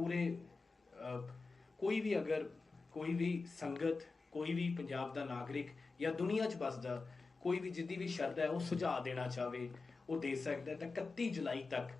ਪੂਰੇ ਕੋਈ ਵੀ ਅਗਰ ਕੋਈ ਵੀ ਸੰਗਤ, ਕੋਈ ਵੀ ਪੰਜਾਬ ਦਾ ਨਾਗਰਿਕ ਜਾਂ ਦੁਨੀਆ 'ਚ ਵੱਸਦਾ, ਕੋਈ ਵੀ ਜਿੱਦੀ ਵੀ ਸ਼ਰਧਾ ਹੈ, ਉਹ ਸੁਝਾਅ ਦੇਣਾ ਚਾਹਵੇ, ਉਹ ਦੇ ਸਕਦਾ ਤਾਂ 31 ਜੁਲਾਈ ਤੱਕ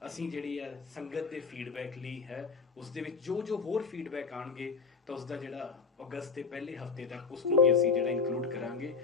ਅਸੀਂ ਜਿਹੜੀ ਹੈ ਸੰਗਤ ਦੇ ਫੀਡਬੈਕ ਲਈ ਹੈ, ਉਸ ਦੇ ਵਿੱਚ ਜੋ ਜੋ ਹੋਰ ਫੀਡਬੈਕ ਆਣਗੇ ਤਾਂ ਉਸ ਦਾ ਜਿਹੜਾ ਅਗਸਤ ਦੇ ਪਹਿਲੇ ਹਫ਼ਤੇ ਤੱਕ, ਉਸ ਨੂੰ ਵੀ ਅਸੀਂ ਜਿਹੜਾ ਇਨਕਲੂਡ ਕਰਾਂਗੇ।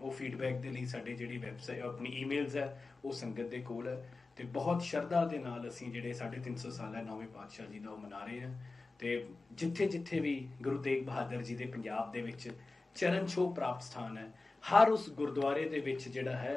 ਉਹ ਫੀਡਬੈਕ ਦੇ ਲਈ ਸਾਡੇ ਜਿਹੜੀ ਵੈਬਸਾਈਟ ਆਪਣੀ ਈਮੇਲਸ ਹੈ, ਉਹ ਸੰਗਤ ਦੇ ਕੋਲ ਹੈ। ਤੇ ਬਹੁਤ ਸ਼ਰਧਾ ਦੇ ਨਾਲ ਅਸੀਂ ਜਿਹੜੇ 350 ਸਾਲਾ ਨੌਵੇਂ ਪਾਤਸ਼ਾਹ ਜੀ ਦਾ ਉਹ ਮਨਾ ਰਹੇ ਹਾਂ। ਤੇ ਜਿੱਥੇ ਜਿੱਥੇ ਵੀ ਗੁਰੂ ਤੇਗ ਬਹਾਦਰ ਜੀ ਦੇ ਪੰਜਾਬ ਦੇ ਵਿੱਚ ਚਰਨ ਛੋਹ ਪ੍ਰਾਪਤ ਸਥਾਨ ਹੈ ਹਰ ਉਸ ਗੁਰਦੁਆਰੇ ਦੇ ਵਿੱਚ ਜਿਹੜਾ ਹੈ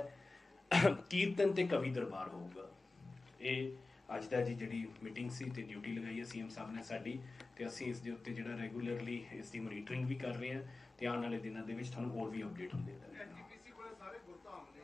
ਕੀਰਤਨ ਤੇ ਕਵੀ ਦਰਬਾਰ ਹੋਊਗਾ। ਇਹ ਅੱਜ ਦਾ ਜੀ ਜਿਹੜੀ ਮੀਟਿੰਗ ਸੀ ਤੇ ਡਿਊਟੀ ਲਗਾਈ ਹੈ ਸੀਐਮ ਸਾਹਿਬ ਨੇ ਸਾਡੀ ਤੇ ਅਸੀਂ ਇਸ ਦੇ ਉੱਤੇ ਜਿਹੜਾ ਰੈਗੂਲਰਲੀ ਇਸ ਦੀ ਮੋਨੀਟਰਿੰਗ ਵੀ ਕਰ ਰਹੇ ਹਾਂ ਤੇ ਆਉਣ ਵਾਲੇ ਦਿਨਾਂ ਦੇ ਵਿੱਚ ਤੁਹਾਨੂੰ ਹੋਰ ਵੀ ਅਪਡੇਟ ਹੁੰਦੇ ਰਹਿਣਗੇ।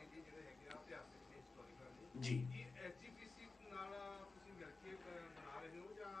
ਜੀ ਜਿਹੜੇ ਹੈਗੇ ਆ ਇਤਿਹਾਸਿਕ ਨੇ ਹਿਸਟੋਰੀਕਲ ਨੇ ਜੀ ਕੀ ਐਸਜੀਪੀਸੀ ਨਾਲ ਤੁਸੀਂ ਮਿਲ ਕੇ ਅਹ, ਬਣਾ ਰਹੇ ਹੋ ਜਾਂ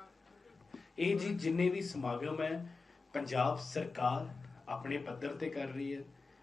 ਇਹ ਜੀ ਜਿੰਨੇ ਵੀ ਸਮਾਗਮ ਹੈ, ਪੰਜਾਬ ਸਰਕਾਰ ਆਪਣੇ ਪੱਧਰ ਤੇ ਕਰ ਰਹੀ ਹੈ।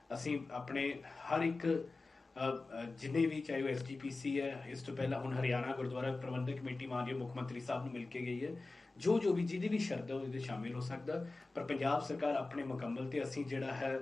ਅਸੀਂ ਆਪਣੇ ਹਰ ਇੱਕ ਜਿੰਨੇ ਵੀ ਚਾਹੇ ਉਹ ਐਸਜੀਪੀਸੀ ਹੈ, ਇਸ ਤੋਂ ਪਹਿਲਾਂ ਹੁਣ ਹਰਿਆਣਾ ਗੁਰਦੁਆਰਾ ਪ੍ਰਬੰਧਕ ਕਮੇਟੀ ਮਾਨਯੋਗ ਮੁੱਖ ਮੰਤਰੀ ਸਾਹਿਬ ਨੂੰ ਮਿਲ ਕੇ ਗਈ ਹੈ ਜੋ ਜੋ ਵੀ ਜਿਹਦੀ ਵੀ ਸ਼ਰਧਾ ਉਹਦੇ ਵਿੱਚ ਸ਼ਾਮਿਲ ਹੋ ਸਕਦਾ। ਪਰ ਪੰਜਾਬ ਸਰਕਾਰ ਆਪਣੇ ਮੁਕੰਮਲ ਤੇ ਅਸੀਂ ਜਿਹੜਾ ਹੈ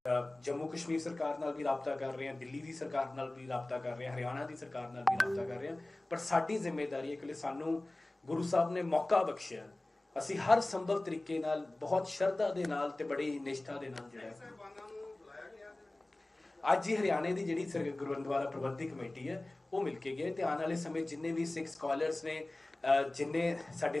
ਜੰਮੂ ਕਸ਼ਮੀਰ ਸਰਕਾਰ ਨਾਲ ਵੀ ਰਾਬਤਾ ਕਰ ਰਹੇ ਹਾਂ, ਦਿੱਲੀ ਦੀ ਸਰਕਾਰ ਨਾਲ ਵੀ ਰਾਬਤਾ ਕਰ ਰਹੇ ਹਾਂ, ਹਰਿਆਣਾ ਦੀ ਸਰਕਾਰ ਨਾਲ ਵੀ ਰਾਬਤਾ ਕਰ ਰਹੇ ਹਾਂ। ਪਰ ਸਾਡੀ ਜ਼ਿੰਮੇਵਾਰੀ ਹੈ ਕਿ ਸਾਨੂੰ ਗੁਰੂ ਸਾਹਿਬ ਨੇ ਮੌਕਾ ਬਖਸ਼ਿਆ। ਅਸੀਂ ਹਰ ਸੰਭਵ ਤਰੀਕੇ ਨਾਲ ਬਹੁਤ ਸ਼ਰਧਾ ਦੇ ਨਾਲ ਤੇ ਬੜੀ ਨਿਸ਼ਠਾ ਦੇ ਨਾਲ ਜਿਹੜਾ ਹੈ ਸਾਹਿਬਾਨਾਂ ਨੂੰ ਬੁਲਾਇਆ ਗਿਆ ਜੀ ਅੱਜ ਹੀ ਹਰਿਆਣੇ ਦੀ ਜਿਹੜੀ ਸਰ ਗੁਰਦੁਆਰਾ ਪ੍ਰਬੰਧਕ ਕਮੇਟੀ ਹੈ ਉਹ ਮਿਲ ਕੇ ਗਏ ਤੇ ਆਉਣ ਵਾਲੇ ਸਮੇਂ ਜਿੰਨੇ ਵੀ ਸਿੱਖ ਸਕਾਲਰਸ ਨੇ ਅਹ ਜਿੰਨੇ ਸਾਡੇ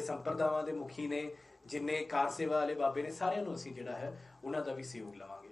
ਸੰਪਰਦਾਵਾਂ ਦੇ ਮੁਖੀ ਨੇ ਜਿੰਨੇ ਕਾਰ ਸੇਵਾ ਵਾਲੇ ਬਾਬੇ ਨੇ ਸਾਰਿਆਂ ਨੂੰ ਅਸੀਂ ਜਿਹੜਾ ਹੈ ਉਹਨਾਂ ਦਾ ਵੀ ਸਹਿਯੋਗ ਲਵਾਂਗੇ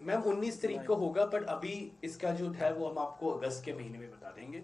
मैम 19 तारीख को होगा बट अभी इसका जो है वो हम आपको अगस्त के महीने में बता देंगे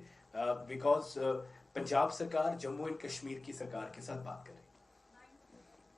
बिकॉज पंजाब सरकार जम्मू एंड कश्मीर की सरकार के साथ बात करेगी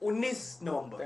19 नवंबर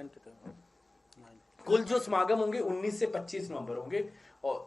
कुल जो समागम होंगे 19 से 25 नवंबर होंगे और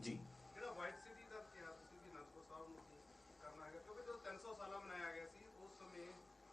जी ਜਿਹੜਾ ਵਾਈਟ ਸਿਟੀ ਦਾ ਕਿਹਾ ਤੁਸੀਂ ਕਿ ਅਨੰਦਪੁਰ ਸਾਹਿਬ ਨੂੰ ਕੀ ਕਰਨਾ ਹੈਗਾ ਕਿਉਂਕਿ ਜਦੋਂ 300 ਸਾਲਾ ਮਨਾਇਆ ਗਿਆ ਸੀ ਉਸ ਸਮੇਂ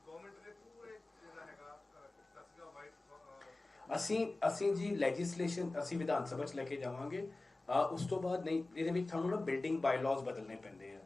ਗਵਰਨਮੈਂਟ ਨੇ ਪੂਰੇ ਜਿਹੜਾ ਹੈਗਾ ਅਹ, ਕੀਤਾ ਸੀਗਾ ਵਾਈਟ ਅਸੀਂ ਅਸੀਂ ਜੀ ਲੈਜਿਸਲੇਸ਼ਨ ਅਸੀਂ ਵਿਧਾਨ ਸਭਾ ਚ ਲੈ ਕੇ ਜਾਵਾਂਗੇ ਅ, ਉਸ ਤੋਂ ਬਾਅਦ ਨਹੀਂ ਇਹਦੇ ਵਿੱਚ ਤੁਹਾਨੂੰ ਨਾ ਬਿਲਡਿੰਗ ਬਾਇਲਾਅਸ ਬਦਲਨੇ ਪੈਂਦੇ ਆ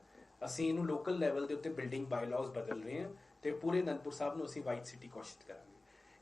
ਅਸੀਂ ਇਹਨੂੰ ਲੋਕਲ ਲੈਵਲ ਦੇ ਉੱਤੇ ਬਿਲਡਿੰਗ ਬਾਇਲਾਅਸ ਬਦਲ ਰਹੇ ਹਾਂ ਤੇ ਪੂਰੇ ਅਨੰਦਪੁਰ ਸਾਹਿਬ ਨੂੰ ਅਸੀਂ ਵਾਈਟ ਸਿਟੀ ਘੋਸ਼ਿਤ ਕਰਾਂਗੇ।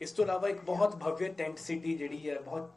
ਇਸ ਤੋਂ ਇਲਾਵਾ ਇੱਕ ਬਹੁਤ ਭਵਯ ਟੈਂਟ ਸਿਟੀ ਜਿਹੜੀ ਹੈ, ਬਹੁਤ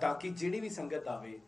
ਤਾਂ ਕਿ ਜਿਹੜੀ ਵੀ ਸੰਗਤ ਆਵੇ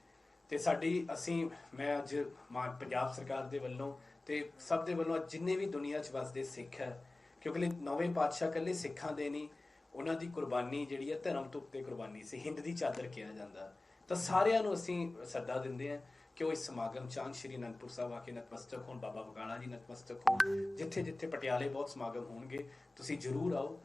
ਤੇ ਸਾਡੀ, ਅਸੀਂ, ਮੈਂ ਅੱਜ ਮਾ- ਪੰਜਾਬ ਸਰਕਾਰ ਦੇ ਵੱਲੋਂ ਤੇ ਸਭ ਦੇ ਵੱਲੋਂ ਅੱਜ ਜਿੰਨੇ ਵੀ ਦੁਨੀਆ 'ਚ ਵਸਦੇ ਸਿੱਖ ਹੈ, ਕਿਉਂਕਿ ਲਈ ਨੌਵੇਂ ਪਾਤਸ਼ਾਹ ਇਕੱਲੇ ਸਿੱਖਾਂ ਦੇ ਨਹੀਂ, ਉਹਨਾਂ ਦੀ ਕੁਰਬਾਨੀ ਜਿਹੜੀ ਹੈ ਧਰਮ ਤੋਂ ਉੱਤੇ ਕੁਰਬਾਨੀ ਸੀ, ਹਿੰਦ ਦੀ ਚਾਦਰ ਕਿਹਾ ਜਾਂਦਾ। ਤਾਂ ਸਾਰਿਆਂ ਨੂੰ ਅਸੀਂ ਸੱਦਾ ਦਿੰਦੇ ਹਾਂ ਕਿ ਉਹ ਇਸ ਸਮਾਗਮ ਚਾਂਦ ਸ਼੍ਰੀ ਅਨੰਦਪੁਰ ਸਾਹਿਬ ਆ ਕੇ ਨਤਮਸਤਕ ਹੋਣ, ਬਾਬਾ ਬਕਾਲਾ ਜੀ ਨਤਮਸਤਕ ਹੋਣ? ਜਿੱਥੇ ਜਿੱਥੇ ਪਟਿਆਲੇ ਬਹੁਤ ਸਮਾਗਮ ਹੋਣਗੇ, ਤੁਸੀਂ ਜਰੂਰ ਆਓ,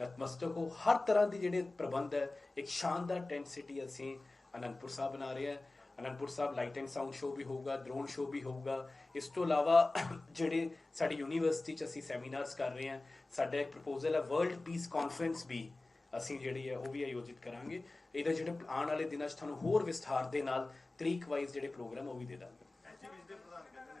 ਨਤਮਸਤਕ ਹੋ। ਹਰ ਤਰ੍ਹਾਂ ਦੀ ਜਿਹੜੇ ਪ੍ਰਬੰਧ ਹੈ, ਇੱਕ ਸ਼ਾਨਦਾਰ ਟੈਂਟ ਸਿਟੀ ਅਸੀਂ ਅਨੰਦਪੁਰ ਸਾਹਿਬ ਬਣਾ ਰਹੇ ਹਾਂ। Anandpur Sahib light and sound show ਵੀ ਹੋਊਗਾ ਡਰੋਨ ਸ਼ੋਅ ਵੀ ਹੋਊਗਾ। ਇਸ ਤੋਂ ਇਲਾਵਾ ਜਿਹੜੇ ਸਾਡੀ ਯੂਨੀਵਰਸਿਟੀ ਚ ਅਸੀਂ ਸੈਮੀਨਾਰਸ ਕਰ ਰਹੇ ਹਾਂ, ਸਾਡਾ ਇੱਕ ਪ੍ਰਪੋਜ਼ਲ ਹੈ ਵਰਲਡ ਪੀਸ ਕਾਨਫਰੰਸ ਵੀ ਅਸੀਂ ਜਿਹੜੀ ਹੈ ਉਹ ਵੀ ਆਯੋਜਿਤ ਕਰਾਂਗੇ। ਇਹਦਾ ਜਿਹੜੇ ਆਉਣ ਵਾਲੇ ਦਿਨਾਂ 'ਚ ਤੁਹਾਨੂੰ ਹੋਰ ਵਿਸਥਾਰ ਦੇ ਨਾਲ ਤਰੀਕ ਵਾਈਜ਼ ਜਿਹੜੇ ਪ੍ਰੋਗਰਾਮ ਉਹ ਵੀ ਦੇ ਦਾਂਗੇ। ਐਚਪੀਸੀ ਦੇ ਪ੍ਰਧਾਨ ਕਹਿੰਦੇ ਨੇ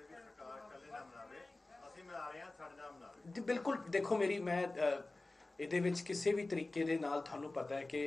ਵੀ ਸਰਕਾਰ ਇਕੱਲੇ ਨਾ ਮਨਾਵੇ ਅਸੀਂ ਮਨਾ ਰਹੇ ਹਾਂ ਸਾਡੇ ਨਾਲ ਮਨਾਵੇ। ਜੀ, ਬਿਲਕੁਲ ਦੇਖੋ ਮੇਰੀ ਮੈਂ ਇਹਦੇ ਵਿੱਚ ਕਿਸੇ ਵੀ ਤਰੀਕੇ ਦੇ ਨਾਲ ਤੁਹਾਨੂੰ ਪਤਾ ਹੈ ਕਿ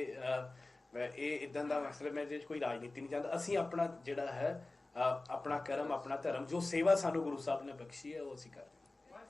ਇਹ ਇਦਾਂ ਦਾ ਮਸਲਾ ਮੈਂ ਇਹਦੇ ਵਿੱਚ ਕੋਈ ਰਾਜਨੀਤੀ ਨਹੀਂ ਚਾਹੁੰਦਾ ਅਸੀਂ ਆਪਣਾ ਜਿਹੜਾ ਹੈ ਆਪਣਾ ਕਰਮ ਆਪਣਾ ਧਰਮ ਜੋ ਸੇਵਾ ਸਾਨੂੰ ਗੁਰੂ ਸਾਹਿਬ ਨੇ ਬਖਸ਼ੀ ਹੈ ਉਹ ਅਸੀਂ ਕਰ ਰਹੇ ਹਾਂ।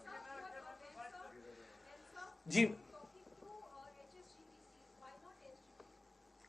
ਜੀ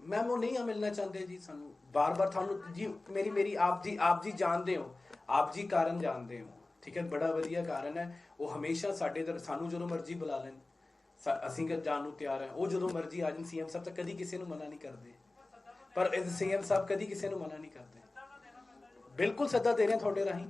ਮੈਮ, ਉਹ ਨਹੀਂ ਆ ਮਿਲਣਾ ਚਾਹੁੰਦੇ ਜੀ ਸਾਨੂੰ। ਬਾਰ-ਬਾਰ ਤੁਹਾਨੂੰ ਜੀ, ਮੇਰੀ ਮੇਰੀ ਆਪ ਜੀ ਆਪ ਜੀ ਜਾਣਦੇ ਹੋ। ਆਪ ਜੀ ਕਾਰਨ ਜਾਣਦੇ ਹੋ। ਠੀਕ ਹੈ, ਬੜਾ ਵਧੀਆ ਕਾਰਨ ਹੈ। ਉਹ ਹਮੇਸ਼ਾ ਸਾਡੇ ਦਰ, ਸਾਨੂੰ ਜਦੋਂ ਮਰਜ਼ੀ ਬੁਲਾ ਲੈਣ। ਅਸੀਂ ਕਿ ਜਾਣ ਨੂੰ ਤਿਆਰ ਹੈ। ਉਹ ਜਦੋਂ ਮਰਜ਼ੀ ਆ ਜਾਣ, ਸੀਐਮ ਸਾਹਿਬ ਤਾਂ ਕਦੀ ਕਿਸੇ ਨੂੰ ਮਨਾ ਨਹੀਂ ਕਰਦੇ। ਪਰ ਇਹ ਸੀਐਮ ਸਾਹਿਬ ਕਦੀ ਕਿਸੇ ਨੂੰ ਮਨਾ ਨਹੀਂ ਕਰਦੇ। ਬਿਲਕੁਲ ਸੱਦਾ ਦੇ ਰਹੇ ਤੁਹਾਡੇ ਰਾਹੀਂ।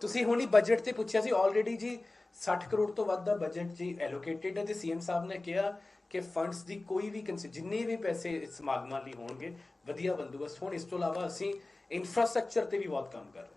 ਤੁਸੀਂ ਹੁਣੀ ਬਜਟ ਤੇ ਪੁੱਛਿਆ ਸੀ ਆਲਰੇਡੀ ਜੀ 60 ਕਰੋੜ ਤੋਂ ਵੱਧ ਦਾ ਬਜਟ ਜੀ ਐਲੋਕੇਟਡ ਹੈ ਤੇ ਸੀਐਮ ਸਾਹਿਬ ਨੇ ਕਿਹਾ ਕਿ ਫੰਡਸ ਦੀ ਕੋਈ ਵੀ ਕੰਸੀ ਜਿੰਨੇ ਵੀ ਪੈਸੇ ਇਸ ਸਮਾਗਮਾਂ ਲਈ ਹੋਣਗੇ, ਵਧੀਆ ਬੰਦੋਬਸਤ ਹੋਣ। ਇਸ ਤੋਂ ਇਲਾਵਾ ਅਸੀਂ ਇਨਫਰਾਸਟ੍ਰਕਚਰ ਤੇ ਵੀ ਬਹੁਤ ਕੰਮ ਕਰ ਰਹੇ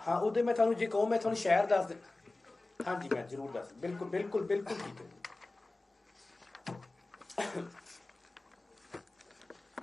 ਹਾਂ। ਉਹਦੇ ਮੈਂ ਤੁਹਾਨੂੰ ਜੇ ਕਹੋ, ਮੈਂ ਤੁਹਾਨੂੰ ਸ਼ਹਿਰ ਦੱਸ ਦੇ ਹਾਂਜੀ, ਮੈਂ ਜ਼ਰੂਰ ਦੱਸ ਬਿਲਕੁਲ ਬਿਲਕੁਲ ਬਿਲਕੁਲ ਠੀਕ ਹੈ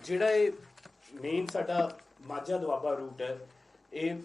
ਜਿਹੜਾ ਇਹ ਮੇਨ ਸਾਡਾ ਮਾਝਾ ਦੁਆਬਾ ਰੂਟ ਹੈ, ਇਹ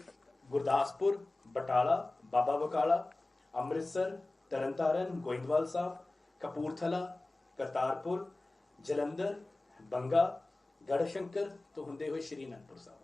ਗੁਰਦਾਸਪੁਰ, ਬਟਾਲਾ, ਬਾਬਾ ਬਕਾਲਾ ਅੰਮ੍ਰਿਤਸਰ, ਤਰਨਤਾਰਨ, ਗੋਇੰਦਵਾਲ ਸਾਹਿਬ, ਕਪੂਰਥਲਾ, ਕਰਤਾਰਪੁਰ, ਜਲੰਧਰ, ਬੰਗਾ ਗੜਸ਼ੰਕਰ ਤੋਂ ਹੁੰਦੇ ਹੋਏ ਸ਼੍ਰੀ ਅਨੰਦਪੁਰ ਸਾਹਿਬ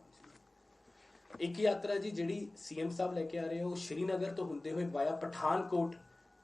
ਇੱਕ ਯਾਤਰਾ ਜੀ ਜਿਹੜੀ ਸੀਐਮ ਸਾਹਿਬ ਲੈ ਕੇ ਆ ਰਹੇ ਹੋ, ਉਹ ਸ਼੍ਰੀਨਗਰ ਤੋਂ ਹੁੰਦੇ ਹੋਏ ਵਾਇਆ ਪਠਾਨਕੋਟ,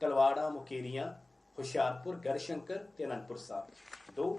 ਤਲਵਾੜਾ, ਮੁਕੇਰੀਆਂ, ਹੁਸ਼ਿਆਰਪੁਰ ਗੜਸ਼ੰਕਰ ਤੇ ਅਨੰਦਪੁਰ ਸਾਹਿਬ। ਦੋ,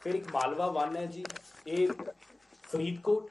ਫਿਰ ਇੱਕ ਮਾਲਵਾ ਵਨ ਹੈ ਜੀ, ਇਹ ਫਰੀਦਕੋਟ,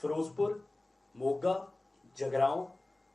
ਫਿਰੋਜ਼ਪੁਰ, ਮੋਗਾ, ਜਗਰਾਉਂ,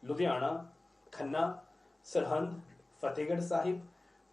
ਲੁਧਿਆਣਾ, ਖੰਨਾ ਸਰਹੰਦ, ਫਤਿਹਗੜ੍ਹ ਸਾਹਿਬ,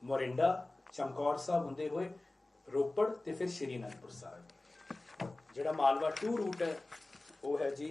ਮੋਰਿੰਡਾ, ਚਮਕੌਰ ਸਾਹਿਬ ਹੁੰਦੇ ਹੋਏ ਰੋਪੜ ਤੇ ਫਿਰ ਸ਼੍ਰੀ ਅਨੰਦਪੁਰ ਸਾਹਿਬ। ਜਿਹੜਾ ਮਾਲਵਾ 2 ਰੂਟ ਹੈ, ਉਹ ਹੈ ਜੀ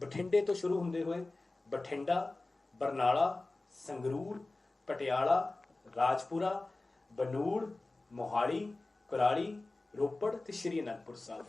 ਬਠਿੰਡੇ ਤੋਂ ਸ਼ੁਰੂ ਹੁੰਦੇ ਹੋਏ ਬਠਿੰਡਾ, ਬਰਨਾਲਾ, ਸੰਗਰੂਰ, ਪਟਿਆਲਾ, ਰਾਜਪੁਰਾ, ਬਨੂੜ, ਮੋਹਾਲੀ, ਕੁਰਾਲੀ, ਰੋਪੜ ਤੇ ਸ਼੍ਰੀ ਅਨੰਦਪੁਰ ਸਾਹਿਬ।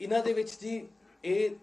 ਇਹਨਾਂ ਦੇ ਵਿੱਚ ਜੀ ਇਹ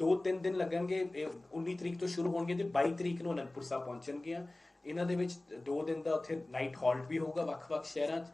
2-3 ਦਿਨ ਲੱਗਣਗੇ, ਇਹ 19 ਤਰੀਕ ਤੋਂ ਸ਼ੁਰੂ ਹੋਣਗੇ ਤੇ 22 ਤਰੀਕ ਨੂੰ ਅਨੰਦਪੁਰ ਸਾਹਿਬ ਪਹੁੰਚਣਗੇ ਇਹਨਾਂ ਦੇ ਵਿੱਚ 2 ਦਿਨ ਦਾ ਉੱਥੇ ਨਾਈਟ ਹਾਲਟ ਵੀ ਹੋਊਗਾ ਵੱਖ-ਵੱਖ ਸ਼ਹਿਰਾਂ 'ਚ।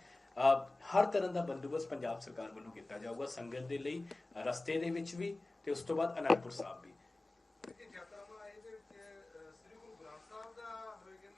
ਹਰ ਤਰ੍ਹਾਂ ਦਾ ਬੰਦੋਬਸਤ ਪੰਜਾਬ ਸਰਕਾਰ ਵੱਲੋਂ ਕੀਤਾ ਜਾਊਗਾ ਸੰਗਤ ਦੇ ਲਈ ਰਸਤੇ ਦੇ ਵਿੱਚ ਵੀ ਤੇ ਉਸ ਤੋਂ ਬਾਅਦ ਅਨੰਦਪੁਰ ਸਾਹਿਬ ਵੀ।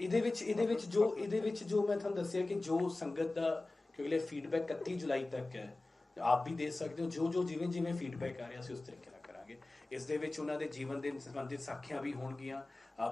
ਇਹਦੇ ਵਿੱਚ ਇਹਦੇ ਵਿੱਚ ਜੋ, ਇਹਦੇ ਵਿੱਚ ਜੋ ਮੈਂ ਤੁਹਾਨੂੰ ਦੱਸਿਆ ਕਿ ਜੋ ਸੰਗਤ ਦਾ ਕਿਉਂਕਿ ਫੀਡਬੈਕ 31 ਜੁਲਾਈ ਤੱਕ ਹੈ, ਆਪ ਵੀ ਦੇ ਸਕਦੇ ਹੋ ਜੋ ਜੋ ਜਿਵੇਂ ਜਿਵੇਂ ਫੀਡਬੈਕ ਆ ਰਿਹਾ ਸੀ ਉਸ ਤਰੀਕੇ ਨਾਲ ਕਰਾਂਗੇ। ਇਸ ਦੇ ਵਿੱਚ ਉਹਨਾਂ ਦੇ ਜੀਵਨ ਦੇ ਸੰਬੰਧਿਤ ਸਾਖੀਆਂ ਵੀ ਹੋਣਗੀਆਂ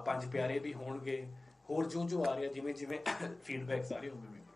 ਪੰਜ ਪਿਆਰੇ ਵੀ ਹੋਣਗੇ ਹੋਰ ਜੋ ਜੋ ਆ ਰਿਹਾ ਜਿਵੇਂ ਜਿਵੇਂ ਫੀਡਬੈਕ ਸਾਰੇ ਹੋਣਗੇ ਰਹੇ ਹੈ?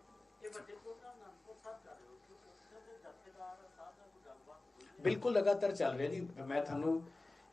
ਬਿਲਕੁਲ ਲਗਾਤਾਰ ਚੱਲ ਰਿਹਾ ਜੀ। ਮੈਂ ਤੁਹਾਨੂੰ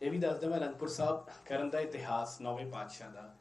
ਇਹ ਵੀ ਦੱਸਦਾ ਮੈਂ ਅਨੰਦਪੁਰ ਸਾਹਿਬ ਕਰਨ ਦਾ ਇਤਿਹਾਸ ਨੌਵੇਂ ਪਾਤਸ਼ਾਹ ਦਾ।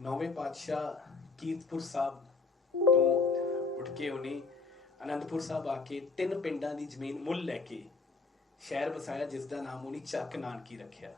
ਨੌਵੇਂ ਪਾਤਸ਼ਾਹ ਕੀਰਤਪੁਰ ਸਾਹਿਬ ਤੋਂ ਉੱਠ ਕੇ ਉਹਨੇ ਅਨੰਦਪੁਰ ਸਾਹਿਬ ਆ ਕੇ ਤਿੰਨ ਪਿੰਡਾਂ ਦੀ ਜ਼ਮੀਨ ਮੁੱਲ ਲੈ ਕੇ ਸ਼ਹਿਰ ਵਸਾਇਆ ਜਿਸ ਦਾ ਨਾਮ ਉਹਨੇ ਚੱਕ ਨਾਨਕੀ ਰੱਖਿਆ।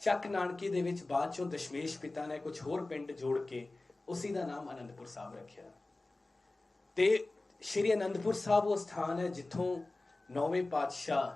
ਚੱਕ ਨਾਨਕੀ ਦੇ ਵਿੱਚ ਬਾਅਦ ਚੋਂ ਦਸ਼ਮੇਸ਼ ਪਿਤਾ ਨੇ ਕੁਝ ਹੋਰ ਪਿੰਡ ਜੋੜ ਕੇ ਉਸੇ ਦਾ ਨਾਮ ਅਨੰਦਪੁਰ ਸਾਹਿਬ ਰੱਖਿਆ। ਤੇ ਸ਼੍ਰੀ ਅਨੰਦਪੁਰ ਸਾਹਿਬ ਉਹ ਸਥਾਨ ਹੈ ਜਿੱਥੋਂ ਨੌਵੇਂ ਪਾਤਸ਼ਾਹ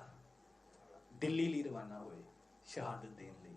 ਦਿੱਲੀ ਲਈ ਰਵਾਨਾ ਹੋਏ ਸ਼ਹਾਦਤ ਦੇਣ ਲਈ।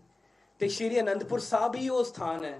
ਤੇ ਸ਼੍ਰੀ ਅਨੰਦਪੁਰ ਸਾਹਿਬ ਹੀ ਉਹ ਸਥਾਨ ਹੈ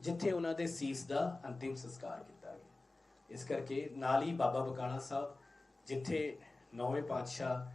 ਜਿੱਥੇ ਉਹਨਾਂ ਦੇ ਸੀਸ ਦਾ ਅੰਤਿਮ ਸੰਸਕਾਰ ਕੀਤਾ ਗਿਆ। ਇਸ ਕਰਕੇ ਨਾਲ ਹੀ ਬਾਬਾ ਬਕਾਲਾ ਸਾਹਿਬ, ਜਿੱਥੇ ਨੌਵੇਂ ਪਾਤਸ਼ਾਹ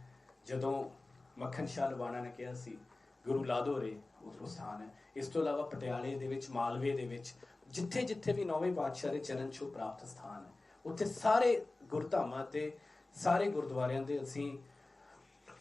ਜਦੋਂ ਮੱਖਣ ਸ਼ਾਹ ਲਵਾਣਾ ਨੇ ਕਿਹਾ ਸੀ, ਗੁਰੂ ਲਾਦੋਰੇ ਉਹ ਸਥਾਨ ਹੈ। ਇਸ ਤੋਂ ਇਲਾਵਾ ਪਟਿਆਲੇ ਦੇ ਵਿੱਚ ਮਾਲਵੇ ਦੇ ਵਿੱਚ ਜਿੱਥੇ ਜਿੱਥੇ ਵੀ ਨੌਵੇਂ ਪਾਤਸ਼ਾਹ ਦੇ ਚਰਨ ਛੋਹ ਪ੍ਰਾਪਤ ਸਥਾਨ ਹੈ। ਉੱਥੇ ਸਾਰੇ ਗੁਰਧਾਮਾਂ ਤੇ ਸਾਰੇ ਗੁਰਦੁਆਰਿਆਂ ਦੇ ਅਸੀਂ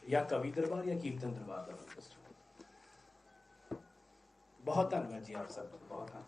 ਜਾਂ ਕਵੀ ਦਰਬਾਰ ਜਾਂ ਕੀਰਤਨ ਦਰਬਾਰ ਦਾ ਬਹੁਤ ਧੰਨਵਾਦ ਜੀ ਆਪ ਸਭ ਦਾ, ਬਹੁਤ ਧੰਨਵਾਦ।